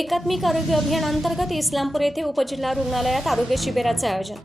एकात्मिक आरोग्य अभियानांतर्गत इस्लामपूर येथे उपजिल्हा रुग्णालयात आरोग्य शिबिराचे आयोजन.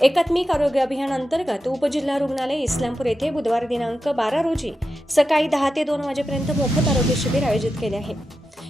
एकात्मिक आरोग्य अभियानांतर्गत उपजिल्हा रुग्णालय इस्लामपूर येथे बुधवार दिनांक बारा रोजी सकाळी दहा ते दोन वाजेपर्यंत मोफत आरोग्य शिबिर आयोजित केले आहे.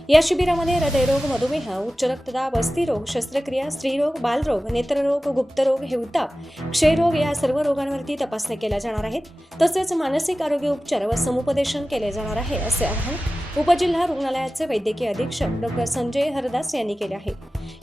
या शिबिरामध्ये हृदयरोग मधुमेह उच्च रक्तदाब अस्थिरोग शस्त्रक्रिया स्त्रीरोग बालरोग नेत्ररोग गुप्तरोग हेवताप क्षयरोग या सर्व रोगांवरती तपासण्या केल्या जाणार आहेत. तसेच मानसिक आरोग्य उपचार व समुपदेशन केले जाणार आहे असे आवाहन उपजिल्हा रुग्णालयाचे वैद्यकीय अधीक्षक डॉक्टर संजय हरदास यांनी केले आहे.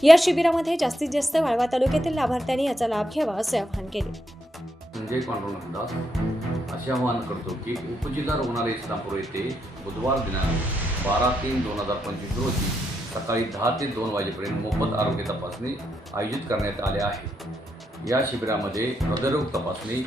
या शिबिरामध्ये जास्तीत जास्त वाळवा तालुक्यातील लाभार्थ्यांनी याचा लाभ घ्यावा असे आवाहन केले. संजय पांडुरंग हरदास असे आवाहन करतो की उपजिल्हा रुग्णालय इस्लामपूर येथे बुधवार दिनांक बारा तीन दोन हजार पंचवीस रोजी सकाळी दहा ते दोन वाजेपर्यंत मोफत आरोग्य तपासणी आयोजित करण्यात आल्या आहे. या शिबिरामध्ये हृदयरोग तपासणी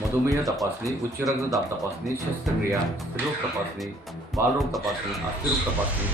मधुमेह तपासणी उच्च रक्तदाब तपासणी शस्त्रक्रिया स्त्रीरोग तपासणी बालरोग तपासणी अस्थिरोग तपासणी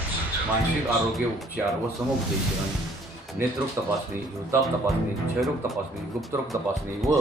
मानसिक आरोग्य उपचार व समुपदेशन नेत्ररोग तपासणी हिवताप तपासणी क्षयरोग तपासणी गुप्तरोग तपासणी व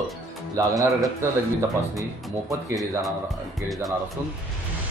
लागणारे रक्तलघवी तपासणी मोफत केली जाणार केली जाणार असून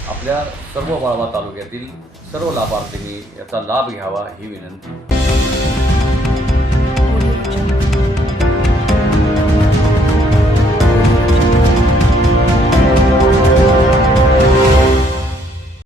आपल्या सर्व वाळवा तालुक्यातील सर्व लाभार्थींनी याचा लाभ घ्यावा ही विनंती.